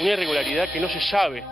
una irregularidad que no se sabe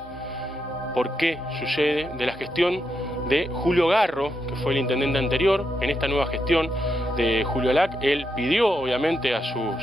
por qué sucede de la gestión de Julio Garro, que fue el intendente anterior, en esta nueva gestión de Julio Lac, él pidió obviamente a sus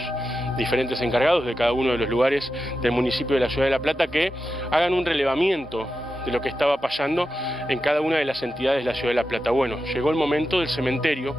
diferentes encargados de cada uno de los lugares del municipio de la Ciudad de La Plata que hagan un relevamiento de lo que estaba pasando en cada una de las entidades de la Ciudad de La Plata. Bueno, llegó el momento del cementerio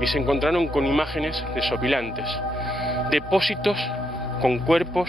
y se encontraron con imágenes desopilantes, depósitos con cuerpos,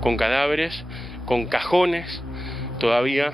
con cadáveres, con cajones todavía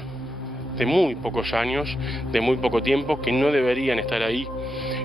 de muy pocos años, de muy poco tiempo, que no deberían estar ahí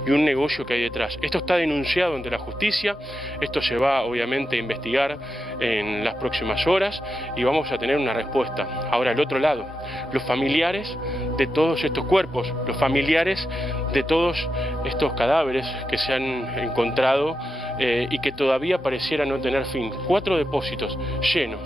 y un negocio que hay detrás. Esto está denunciado ante la justicia, esto se va obviamente a investigar en las próximas horas y vamos a tener una respuesta. Ahora, al otro lado, los familiares de todos estos cuerpos, los familiares de todos estos cadáveres que se han encontrado eh, y que todavía pareciera no tener fin. Cuatro depósitos llenos,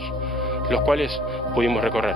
los cuales pudimos recorrer.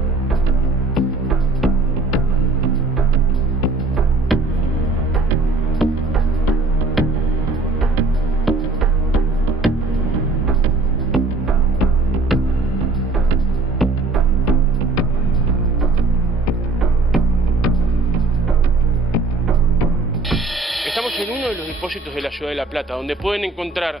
De la ciudad de La Plata, donde pueden encontrar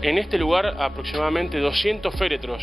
en este lugar aproximadamente 200 féretros,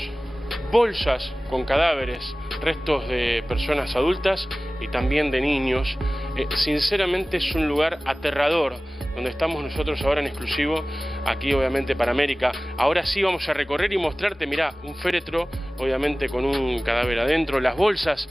bolsas con cadáveres, restos de personas adultas y también de niños. Eh, sinceramente es un lugar aterrador, donde estamos nosotros ahora en exclusivo, aquí obviamente para América. Ahora sí vamos a recorrer y mostrarte, mirá, un féretro, obviamente con un cadáver adentro, las bolsas,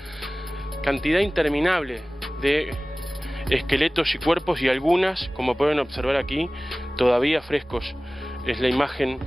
cantidad interminable de esqueletos y cuerpos y algunas, como pueden observar aquí, todavía frescos. Es la imagen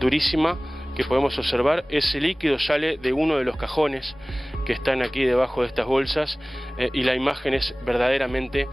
durísima que podemos observar. Ese líquido sale de uno de los cajones que están aquí debajo de estas bolsas eh, y la imagen es verdaderamente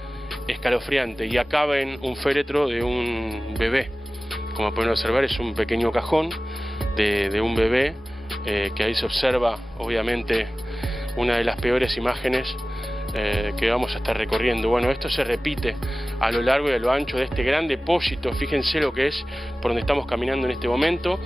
escalofriante. Y acaba en un féretro de un bebé. Como pueden observar es un pequeño cajón de, un bebé eh, que ahí se observa obviamente una de las peores imágenes eh, que vamos a estar recorriendo. Bueno, esto se repite a lo largo y a lo ancho de este gran depósito, fíjense lo que es por donde estamos caminando en este momento,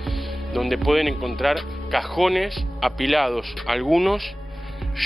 donde pueden encontrar cajones apilados, algunos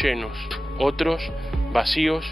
llenos, otros vacíos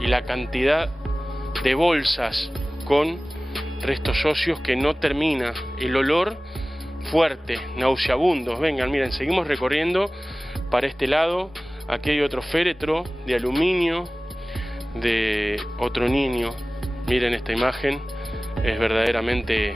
y la cantidad de bolsas con restos óseos que no termina, el olor fuerte, nauseabundo. Vengan, miren, seguimos recorriendo para este lado Aquí hay otro féretro de aluminio de otro niño. Miren esta imagen, es verdaderamente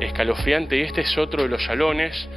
escalofriante. Y este es otro de los salones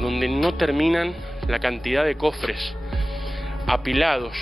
donde no terminan la cantidad de cofres apilados,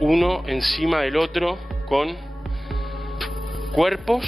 uno encima del otro, con cuerpos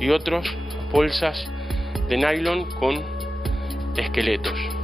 y otros bolsas de nylon con esqueletos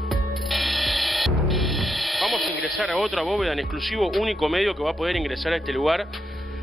ingresar a otra bóveda en exclusivo, único medio que va a poder ingresar a este lugar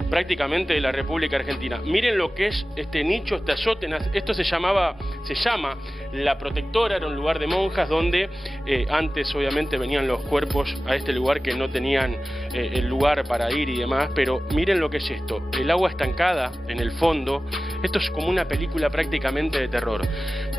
prácticamente de la República Argentina. Miren lo que es este nicho, este azótenas, esto se llamaba, se llama La Protectora, era un lugar de monjas donde eh, antes obviamente venían los cuerpos a este lugar que no tenían eh, el lugar para ir y demás, pero miren lo que es esto, el agua estancada en el fondo, esto es como una película prácticamente de terror.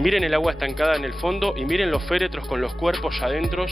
Miren el agua estancada en el fondo y miren los féretros con los cuerpos adentro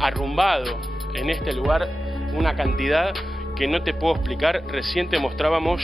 arrumbados en este lugar una cantidad que no te puedo explicar. Recién te mostrábamos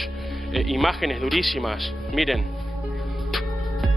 eh, imágenes durísimas. Miren.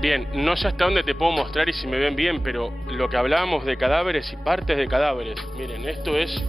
Bien, no sé hasta dónde te puedo mostrar y si me ven bien, pero lo que hablábamos de cadáveres y partes de cadáveres. Miren, esto es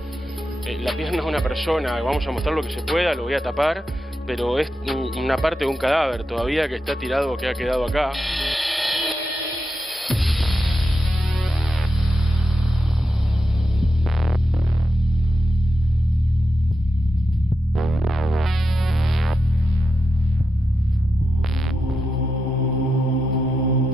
eh, la pierna de una persona. Vamos a mostrar lo que se pueda, lo voy a tapar, pero es una parte de un cadáver todavía que está tirado, que ha quedado acá.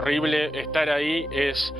Horrible estar ahí, es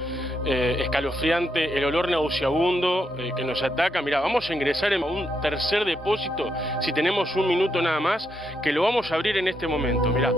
eh, escalofriante, el olor nauseabundo eh, que nos ataca. Mira, vamos a ingresar en un tercer depósito, si tenemos un minuto nada más, que lo vamos a abrir en este momento. Mira.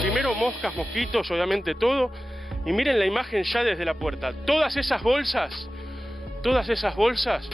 Primero moscas, mosquitos, obviamente todo. Y miren la imagen ya desde la puerta. Todas esas bolsas, todas esas bolsas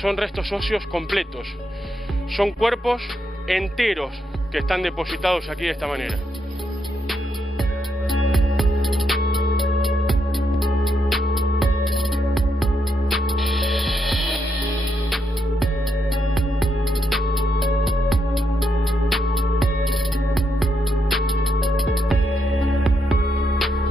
son restos óseos completos. Son cuerpos enteros que están depositados aquí de esta manera.